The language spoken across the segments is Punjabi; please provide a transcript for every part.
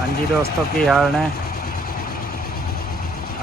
ਹਾਂਜੀ ਦੋਸਤੋ, ਕੀ ਹਾਲ ਨੇ?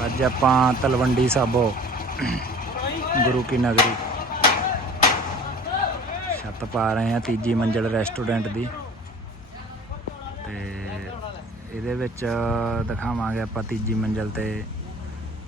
ਅੱਜ ਆਪਾਂ ਤਲਵੰਡੀ ਸਾਬੋ, ਗੁਰੂ ਕੀ ਨਗਰੀ, ਛੱਤ ਪਾ ਰਹੇ ਆ ਤੀਜੀ ਮੰਜ਼ਲ ਰੈਸਟੋਰੈਂਟ ਦੀ। ਤੇ ਇਹਦੇ ਵਿੱਚ ਦਿਖਾਵਾਂਗੇ ਆਪਾਂ ਤੀਜੀ ਮੰਜ਼ਲ ਤੇ।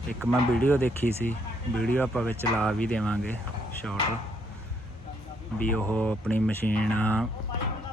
ਇੱਕ ਮੈਂ ਵੀਡੀਓ ਦੇਖੀ ਸੀ, ਵੀਡੀਓ ਆਪਾਂ ਵਿੱਚ ਲਾ ਵੀ ਦੇਵਾਂਗੇ ਸ਼ਾਰਟ ਵੀ ਉਹ ਆਪਣੀ ਮਸ਼ੀਨ,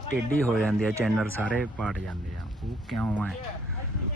ਟੇਢੀ ਹੋ ਜਾਂਦੀ ਆ ਚੈਨਲ ਸਾਰੇ ਪਾਟ ਜਾਂਦੇ ਆ। ਉਹ ਕਿਉਂ ਹੈ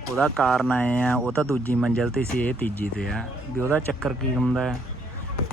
ਉਹਦਾ ਕਾਰਨ ਐ ਆ, ਉਹ ਤਾਂ ਦੂਜੀ ਮੰਜ਼ਲ ਤੇ ਸੀ, ਇਹ ਤੀਜੀ ਤੇ ਆ। ਵੀ ਉਹਦਾ ਚੱਕਰ ਕੀ ਹੁੰਦਾ ਹੈ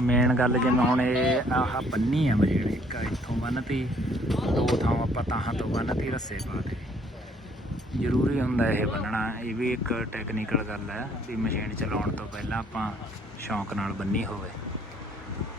ਮੇਨ ਗੱਲ ਜਿਵੇਂ ਹੁਣ ਇਹ ਆਹ ਬੰਨੀ ਆ ਮਜੀੜ ਇੱਕ ਇੱਥੋਂ ਬੰਨਤੀ, ਦੋ ਥਾਂ ਆਪਾਂ ਤਾਹਾਂ ਤੋਂ ਬੰਨਤੀ ਰੱਸੇ ਪਾ ਦੇ ਜ਼ਰੂਰੀ ਹੁੰਦਾ ਇਹ ਬੰਨਣਾ, ਇਹ ਵੀ ਇੱਕ ਟੈਕਨੀਕਲ ਗੱਲ ਹੈ ਵੀ ਮਸ਼ੀਨ ਚਲਾਉਣ ਤੋਂ ਪਹਿਲਾਂ ਆਪਾਂ ਸ਼ੌਂਕ ਨਾਲ ਬੰਨੀ ਹੋਵੇ।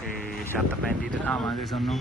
ਤੇ ਛੱਤ ਪੈਂਦੀ ਦਿਖਾਵਾਂਗੇ ਤੁਹਾਨੂੰ।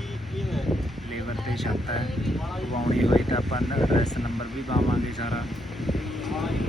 ਲੇਬਰ ਤੇ ਛੱਤ ਹੈ। ਪਵਾਉਣੀ ਹੋਈ ਤਾਂ ਆਪਾਂ ਐਡਰੈਸ ਨੰਬਰ ਵੀ ਪਾਵਾਂਗੇ ਸਾਰਾ।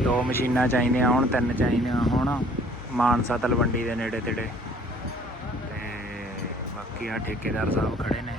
ਦੋ ਮਸ਼ੀਨਾਂ ਚਾਹੀਦੀਆਂ ਹੁਣ, ਤਿੰਨ ਚਾਹੀਦੀਆਂ ਹੁਣ। ਮਾਨਸਾ, ਤਲਵੰਡੀ ਦੇ ਨੇੜੇ ਤੇੜੇ। ਤੇ ਬਾਕੀ ਆ ਠੇਕੇਦਾਰ ਸਾਹਿਬ ਖੜੇ ਨੇ।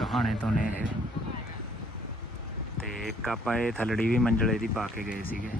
ਟਹਾਣੇ ਤੋਂ ਨੇ ਇਹ। ਤੇ ਇੱਕ ਆਪਾਂ ਇਹ ਥਲੜੀ ਵੀ ਮੰਜਲੇ ਦੀ ਪਾ ਕੇ ਗਏ ਸੀਗੇ।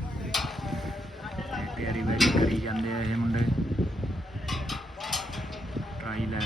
ਤੇ ਤਿਆਰੀ ਵੈਰੀ ਕਰੀ ਜਾਂਦੇ ਆ ਇਹ ਮੁੰਡੇ ਟਰਾਈ ਲੈ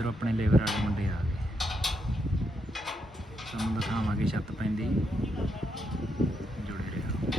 ਰਹੇ ਆਪਣੇ ਲੇਬਰ ਵਾਲੇ ਮੁੰਡੇ ਆ ਗਏ। ਤੁਹਾਨੂੰ ਦਿਖਾਵਾਂਗੇ ਛੱਤ ਪੈਂਦੀ। ਜੁੜੇ ਰਹੋ।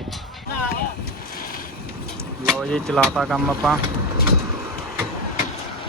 ਲਓ ਜੀ, ਚਲਾਤਾ ਕੰਮ ਆਪਾਂ।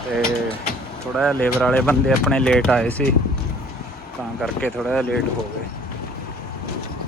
ਤੇ ਥੋੜਾ ਜਿਹਾ ਲੇਬਰ ਵਾਲੇ ਬੰਦੇ ਆਪਣੇ ਲੇਟ ਆਏ ਸੀ। ਤਾਂ ਕਰਕੇ ਥੋੜਾ ਜਿਹਾ ਲੇਟ ਹੋ ਗਏ।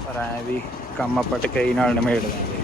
ਪਰ ਐ ਵੀ ਕੰਮ ਆਪਾਂ ਟਕਈ ਨਾਲ ਨਿਮੇੜ ਲਾਂਗੇ।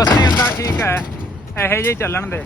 ਉਸ ਹੁੰਦਾ ਠੀਕ ਹੈ। ਇਹੋ ਜਿਹੇ ਚੱਲਣ ਦੇ।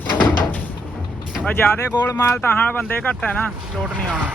ਆ ਜਿਆਦੇ ਗੋਲ ਮਾਲ ਤਾਂ ਹਾਂ ਬੰਦੇ ਘੱਟ ਹੈ ਨਾ, ਲੋਟ ਨਹੀਂ ਆਉਣਾ।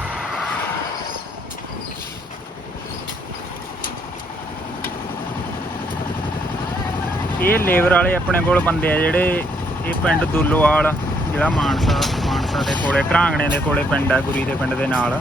ਇਹ ਲੇਬਰ ਵਾਲੇ ਆਪਣੇ ਕੋਲ ਬੰਦੇ ਆ ਜਿਹੜੇ ਇਹ ਪਿੰਡ ਦੁੱਲੋਵਾਲ ਜਿਹੜਾ ਮਾਨਸਾ ਮਾਨਸਾ ਦੇ ਕੋਲੇ, ਘਰਾਂਗਣੇ ਦੇ ਕੋਲੇ ਪਿੰਡ ਹੈ ਗੁਰੀ ਦੇ ਪਿੰਡ ਦੇ ਨਾਲ।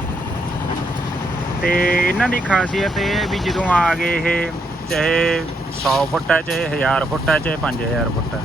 ਤੇ ਇਹਨਾਂ ਦੀ ਖਾਸੀਅਤ ਇਹ ਵੀ ਜਦੋਂ ਆ ਗਏ ਇਹ, ਚਾਹੇ 100 ਫੁੱਟ ਹੈ ਚਾਹੇ 1000 ਫੁੱਟ ਹੈ ਚਾਹੇ 5000 ਫੁੱਟ ਹੈ।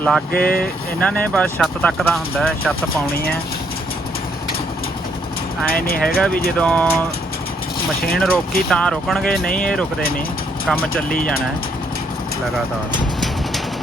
ਲਾਗੇ ਇਹਨਾਂ ਨੇ ਬਸ ਛੱਤ ਤੱਕ ਦਾ ਹੁੰਦਾ ਹੈ, ਛੱਤ ਪਾਉਣੀ ਹੈ। ਐ ਨਹੀਂ ਹੈਗਾ ਵੀ ਜਦੋਂ ਮਸ਼ੀਨ ਰੋਕੀ ਤਾਂ ਰੁਕਣਗੇ, ਨਹੀਂ, ਇਹ ਰੁਕਦੇ ਨਹੀਂ। ਕੰਮ ਚੱਲੀ ਜਾਣਾ ਹੈ, ਲਗਾਤਾਰ।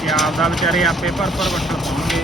ਇਹ ਆਪਦਾ ਵਿਚਾਰੇ ਆਪੇ ਭਰ ਭਰ ਵੱਟਣ ਪਾਉਣਗੇ।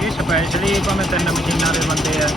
ਇਹ ਸਪੈਸ਼ਲੀ ਭਾਵੇਂ ਤਿੰਨ ਮਸ਼ੀਨਾਂ ਦੇ ਬੰਦੇ ਆ,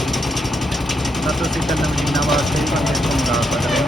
ਤਾਂ ਤੁਸੀਂ ਤਿੰਨ ਮਸ਼ੀਨਾਂ ਵਾਸਤੇ ਵੀ ਬੰਦੇ ਤੋਂ ਮੰਗਾ ਸਕਦੇ ਹੋ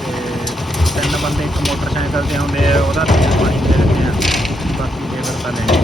ਤੇ ਤਿੰਨ ਬੰਦੇ ਇੱਕ ਮੋਟਰਸਾਈਕਲ ਤੇ ਆਉਂਦੇ ਆ, ਉਹਦਾ ਤੇਲ ਪਾਣੀ ਦੇ ਦਿੰਦੇ ਆ। ਬਾਕੀ ਲੇਬਰ ਤਾਂ ਲੈਣੀ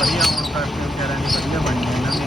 ਵਧੀਆ ਹੋਣ ਕਰਕੇ ਵਿਚਾਰਿਆਂ ਦੀ ਵਧੀਆ ਬਣੀ ਇਹਨਾਂ ਦੀ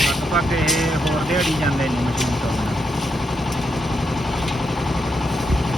ਲਗਭਗ ਇਹ ਹੋਰ ਦਿਹਾੜੀ ਜਾਂਦੇ ਨਹੀਂ ਮਸ਼ੀਨ ਤੋਂ ਬਿਨਾਂ।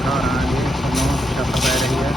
ਘਰ ਆ ਗਏ ਸਾਨੂੰ ਛੱਤ ਪੈ ਰਹੀ ਹੈ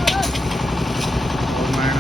ਹੋਰ ਮੈਂ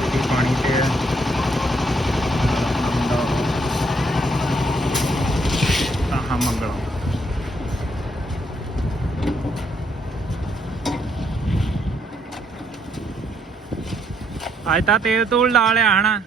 ਜਿਹੜੀ ਪਾਣੀ ਤੇ ਹੈ ਆਪਣਾ ਮੁੰਡਾ ਉਹ ਤਾਂ ਹਾਂ ਮੰਗਲ ਅੱਜ ਤਾਂ ਤੇਲ ਤੂਲ ਲਾ ਲਿਆ ਹਨਾ।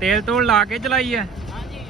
ਤੇਲ ਤੂਲ ਲਾ ਕੇ ਚਲਾਈ ਐ ਹਾਂਜੀ।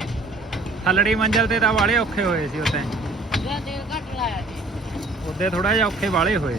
ਥੱਲੜੀ ਮੰਜ਼ਲ ਤੇ ਤਾਂ ਵਾਲੇ ਔਖੇ ਹੋਏ ਸੀ ਉੱਤੇ ਇਹਦਾ ਤੇਲ ਘੱਟ ਲਾਇਆ ਜੀ ਉੱਤੇ ਥੋੜਾ ਜਿਹਾ ਔਖੇ ਵਾਲੇ ਹੋਏ।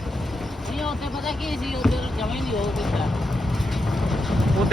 ਨਹੀਂ ਉੱਥੇ ਪਤਾ ਕੀ ਸੀ ਉੱਥੇ ਜਮੇ ਨਹੀਂ ਹੋ ਦਿੱਤਾ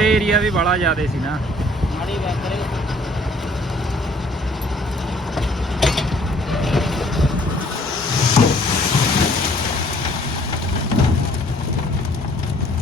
ਏਰੀਆ ਵੀ ਬੜਾ ਜ਼ਿਆਦੇ ਸੀ ਨਾ। ਮਾੜੀ ਵੈਕਰੇ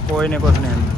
ਕੋਈ ਨਹੀਂ ਕੁਛ ਨਹੀਂ ਹੁੰਦਾ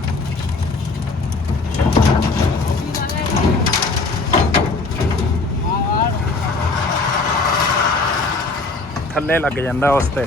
ਥੱਲੇ ਲੱਗ ਜਾਂਦਾ ਉਸ ਤੇ।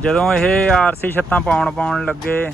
ਜਦੋਂ ਇਹ ਆਰਸੀ ਛੱਤਾਂ ਪਾਉਣ ਪਾਉਣ ਲੱਗੇ,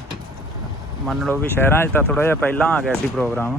ਮੰਨ ਲਓ ਵੀ ਸ਼ਹਿਰਾਂ 'ਚ ਤਾਂ ਥੋੜਾ ਜਿਹਾ ਪਹਿਲਾਂ ਆ ਗਿਆ ਸੀ ਪ੍ਰੋਗਰਾਮ,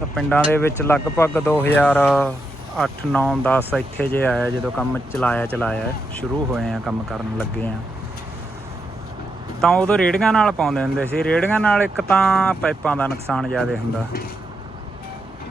ਤਾਂ ਪਿੰਡਾਂ ਦੇ ਵਿੱਚ ਲਗਭਗ 2008 9 10 ਇੱਥੇ ਜੇ ਆਇਆ, ਜਦੋਂ ਕੰਮ ਚਲਾਇਆ ਚਲਾਇਆ, ਸ਼ੁਰੂ ਹੋਏ ਆ, ਕੰਮ ਕਰਨ ਲੱਗੇ ਆ। ਤਾਂ ਉਦੋਂ ਰੇੜੀਆਂ ਨਾਲ ਪਾਉਂਦੇ ਹੁੰਦੇ ਸੀ। ਰੇੜੀਆਂ ਨਾਲ ਇੱਕ ਤਾਂ ਪਾਈਪਾਂ ਦਾ ਨੁਕਸਾਨ ਜ਼ਿਆਦਾ ਹੁੰਦਾ।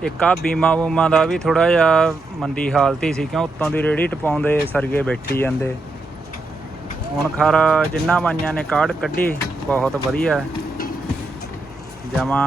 ਇੱਕ ਆ ਬੀਮਾ ਬੂਮਾ ਦਾ ਵੀ ਥੋੜਾ ਜਿਹਾ ਮੰਦੀ ਹਾਲਤ ਹੀ ਸੀ, ਕਿਉਂ ਉੱਤੋਂ ਦੀ ਰੇੜੀ ਟਪਾਉਂਦੇ ਸਰਗੇ ਬੈਠੀ ਜਾਂਦੇ। ਹੁਣ ਖਰ ਜਿੰਨਾ ਮਾਈਆਂ ਨੇ ਕਾਢ ਕੱਢੀ, ਬਹੁਤ ਵਧੀਆ। ਹੈ ਜਮਾ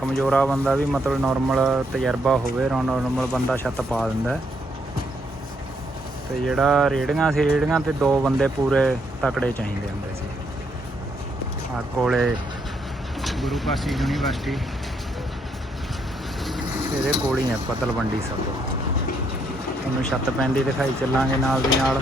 ਕਮਜ਼ੋਰਾ ਬੰਦਾ ਵੀ ਮਤਲਬ ਨਾਰਮਲ ਤਜਰਬਾ ਹੋਵੇ ਨਾਰਮਲ ਬੰਦਾ ਛੱਤ ਪਾ ਦਿੰਦਾ। ਹੈ। ਤੇ ਜਿਹੜਾ ਰੇੜੀਆਂ ਸੀ, ਰੇੜੀਆਂ ਤੇ ਦੋ ਬੰਦੇ ਪੂਰੇ ਤਕੜੇ ਚਾਹੀਦੇ ਹੁੰਦੇ ਸੀ। ਆ ਕੋਲੇ ਗੁਰੂ ਕਾਸ਼ੀ ਯੂਨੀਵਰਸਿਟੀ ਇਹਦੇ ਕੋਲ ਹੀ ਹੈ ਪਤਲਵੰਡੀ ਸਭ ਤੁਹਾਨੂੰ ਛੱਤ ਪੈਂਦੀ ਦਿਖਾਈ ਚੱਲਾਂਗੇ ਨਾਲ ਦੀ ਨਾਲ।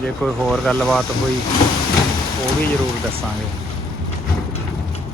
ਜੇ ਕੋਈ ਹੋਰ ਗੱਲਬਾਤ ਹੋਈ, ਉਹ ਵੀ ਜ਼ਰੂਰ ਦੱਸਾਂਗੇ।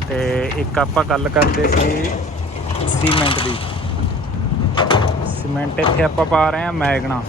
ਤੇ ਇੱਕ ਆਪਾਂ ਗੱਲ ਕਰਦੇ ਸੀ ਸੀਮੈਂਟ ਦੀ। ਸੀਮੈਂਟ ਇੱਥੇ ਆਪਾਂ ਪਾ ਰਹੇ ਹਾਂ ਮੈਗਨਾ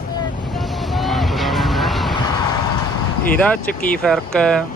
ਇਹਦਾ ਚ ਕੀ ਫ਼ਰਕ ਹੈ?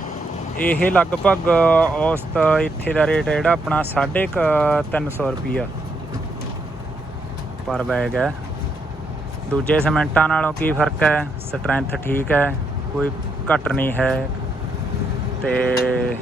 ਇਹ ਲਗਭਗ ਔਸਤ ਇੱਥੇ ਦਾ ਰੇਟ ਹੈ ਜਿਹੜਾ ਆਪਣਾ 350 ਰੁਪਿਆ ਪਰ ਬੈਗ ਹੈ। ਦੂਜੇ ਸਿਮੈਂਟਾਂ ਨਾਲੋਂ ਕੀ ਫ਼ਰਕ ਹੈ? ਸਟਰੈਂਥ ਠੀਕ ਹੈ, ਕੋਈ ਘਟ ਨਹੀਂ ਹੈ। ਤੇ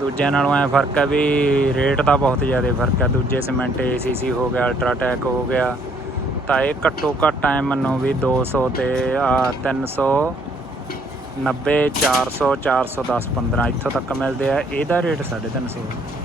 ਦੂਜਿਆਂ ਨਾਲੋਂ ਐ ਫ਼ਰਕ ਹੈ ਵੀ ਰੇਟ ਦਾ ਬਹੁਤ ਜ਼ਿਆਦਾ ਫ਼ਰਕ ਹੈ। ਦੂਜੇ ਸਿਮੈਂਟ ACC ਹੋ ਗਿਆ ਅਲਟਰਾਟੈਕ ਹੋ ਗਿਆ, ਤਾਂ ਇਹ ਘੱਟੋ ਘੱਟ ਐ ਮੰਨੋ ਵੀ 200 ਤੇ, ਆ 300 90 400 410 15 ਇੱਥੋਂ ਤੱਕ ਮਿਲਦੇ ਆ। ਇਹਦਾ ਰੇਟ 350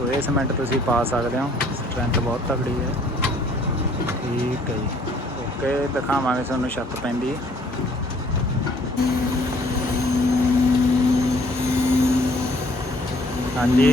ਸੋ ਇਹ ਸਿਮੈਂਟ ਤੁਸੀਂ ਪਾ ਸਕਦੇ ਹੋ। ਸਟਰੈਂਥ ਬਹੁਤ ਤਕੜੀ ਹੈ। ਠੀਕ ਹੈ ਜੀ। ਓਕੇ, ਦਿਖਾਵਾਂਗੇ ਤੁਹਾਨੂੰ ਛੱਤ ਪੈਂਦੀ ਹਾਂਜੀ।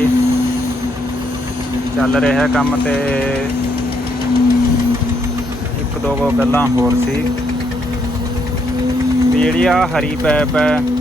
ਚੱਲ ਰਿਹਾ ਕੰਮ ਤੇ ਇੱਕ ਦੋ ਗੱਲਾਂ ਹੋਰ ਸੀ। ਵੀ ਜਿਹੜੀ ਆ ਹਰੀ ਪੈਪ ਹੈ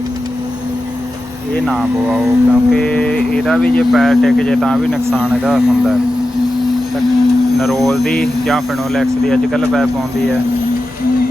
ਇਹ ਨਾ ਪਵਾਓ, ਕਿਉਂਕਿ ਇਹਦਾ ਵੀ ਜੇ ਪੈਰ ਟਿਕ ਜੇ ਤਾਂ ਵੀ ਨੁਕਸਾਨ ਇਹਦਾ ਹੁੰਦਾ ਨਰੋਲ ਦੀ ਜਾਂ ਫਿਨੋਲੈਕਸ ਦੀ ਅੱਜ ਕੱਲ ਪੈਪ ਆਉਂਦੀ ਹੈ।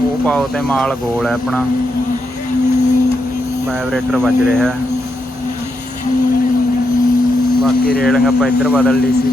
ਉਹ ਪਾਓ ਤੇ ਮਾਲ ਗੋਲ ਹੈ ਆਪਣਾ। ਵਾਈਬ੍ਰੇਟਰ ਵੱਜ ਰਿਹਾ ਬਾਕੀ ਰੇਲਿੰਗ ਆਪਾਂ ਇੱਧਰ ਬਦਲ ਲਈ ਸੀ।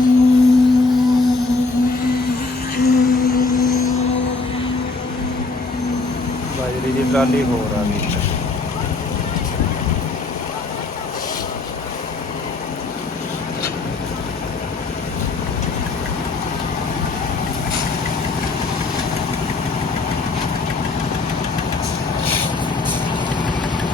ਬਾਜਰੀ ਦੀ ਟਰਾਲੀ ਹੋਰ ਆ ਗਈ।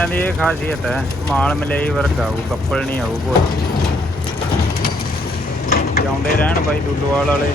ਆਪਣੇ ਦੀ ਇਹ ਖਾਸੀਅਤ ਹੈ, ਮਾਲ ਮਲੇਈ ਵਰਗਾ ਉਹ ਕੱਪਲ ਨਹੀਂ ਆਊ ਕੋਈ। ਜਾਉਂਦੇ ਰਹਿਣ ਬਾਈ ਦੁੱਲੋਵਾਲ ਵਾਲੇ।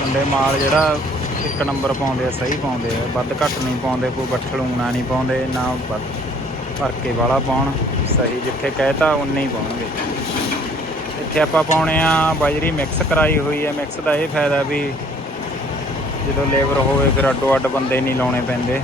ਮੁੰਡੇ ਮਾਲ ਜਿਹੜਾ ਇੱਕ ਨੰਬਰ ਪਾਉਂਦੇ ਆ, ਸਹੀ ਪਾਉਂਦੇ ਆ, ਵੱਧ ਘੱਟ ਨਹੀਂ ਪਾਉਂਦੇ, ਕੋਈ ਬੱਠਲੂਣਾ ਨਹੀਂ ਪਾਉਂਦੇ, ਨਾ ਵੱਧ ਭਰ ਕੇ ਵਾਲਾ ਪਾਉਣ, ਸਹੀ ਜਿੱਥੇ ਕਹਿਤਾ ਉਨੇ ਹੀ ਪਾਉਣਗੇ। ਇੱਥੇ ਆਪਾਂ ਪਾਉਣੇ ਆ ਬਾਜਰੀ ਮਿਕਸ ਕਰਾਈ ਹੋਈ ਹੈ ਮਿਕਸ ਦਾ ਇਹ ਫਾਇਦਾ ਵੀ ਜਦੋਂ ਲੇਬਰ ਹੋਵੇ, ਫਿਰ ਅੱਡੋ ਅੱਡ ਬੰਦੇ ਨਹੀਂ ਲਾਉਣੇ ਪੈਂਦੇ।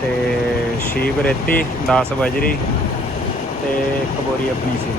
ਤੇ ਸ਼ੀਬ ਰੇਤੀ 10 ਬਜਰੀ ਤੇ ਇੱਕ ਬੋਰੀ ਆਪਣੀ ਸੀ।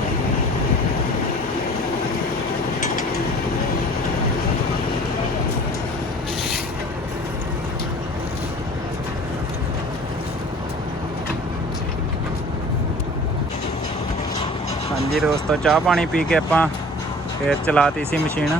ਹਾਂਜੀ ਦੋਸਤੋ, ਚਾਹ ਪਾਣੀ ਪੀ ਕੇ ਆਪਾਂ ਫੇਰ ਚਲਾਤੀ ਸੀ ਮਸ਼ੀਨ।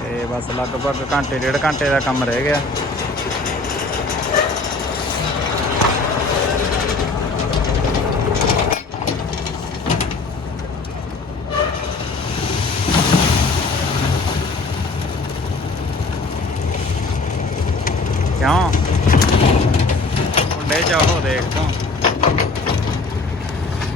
ਤੇ ਬਸ ਲਗਭਗ ਘੰਟੇ, ਡੇਢ ਘੰਟੇ ਦਾ ਕੰਮ ਰਹਿ ਗਿਆ।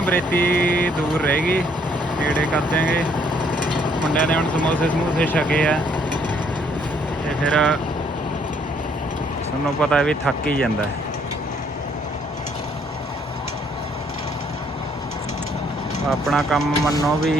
ਨਾ ਬਰੇਤੀ ਦੂਰ ਰਹਿ ਗਈ, ਨੇੜੇ ਕਰ ਦਿਆਂਗੇ। ਮੁੰਡਿਆਂ ਦੇ ਹੁਣ ਸਮੋਸੇ ਸਮੋਸੇ ਛਕੇ ਆ। ਤੇ ਫਿਰ ਤੁਹਾਨੂੰ ਪਤਾ ਵੀ ਥੱਕ ਹੀ ਜਾਂਦਾ ਹੈ। ਆਪਣਾ ਕੰਮ ਮੰਨੋ ਵੀ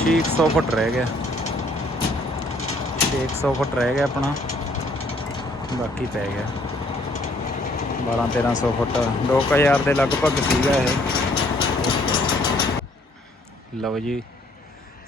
600 ਫੁੱਟ ਰਹਿ ਗਿਆ। 600 ਫੁੱਟ ਰਹਿ ਗਿਆ ਆਪਣਾ, ਬਾਕੀ ਪੈ ਗਿਆ। 12 1300 ਫੁੱਟ। 2000 ਦੇ ਲਗਭਗ ਸੀਗਾ ਇਹ। ਲਓ ਜੀ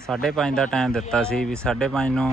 5:30 ਦਾ ਟਾਈਮ ਦਿੱਤਾ ਸੀ ਵੀ 5:30 ਨੂੰ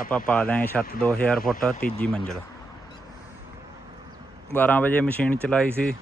ਆਪਾਂ ਪਾ ਦਾਂਗੇ ਛੱਤ 2000 ਫੁੱਟ, ਤੀਜੀ ਮੰਜ਼ਲ। 12 ਵਜੇ ਮਸ਼ੀਨ ਚਲਾਈ ਸੀ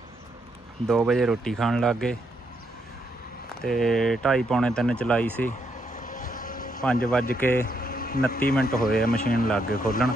2 ਵਜੇ ਰੋਟੀ ਖਾਣ ਲੱਗ ਗਏ ਤੇ 2:30 ਪੌਣੇ 3 ਚਲਾਈ ਸੀ। 5 ਵੱਜ ਕੇ 29 ਮਿੰਟ ਹੋਏ ਆ ਮਸ਼ੀਨ ਲੱਗ ਗਏ ਖੋਲਣ।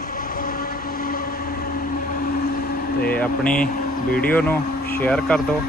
ਤੇ ਆਪਣੀ ਵੀਡੀਓ ਨੂੰ ਸ਼ੇਅਰ ਕਰ ਦਿਓ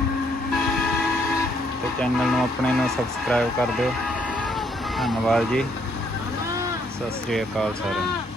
ਤੇ ਚੈਨਲ ਨੂੰ ਆਪਣੇ ਨੂੰ ਸਬਸਕ੍ਰਾਈਬ ਕਰ ਦਿਓ। ਧੰਨਵਾਦ ਜੀ। ਸਤਿ ਸ੍ਰੀ ਅਕਾਲ ਸਾਰਿਆਂ ਨੂੰ।